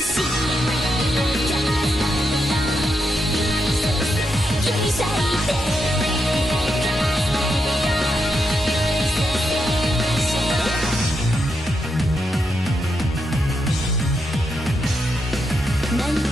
何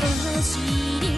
か走り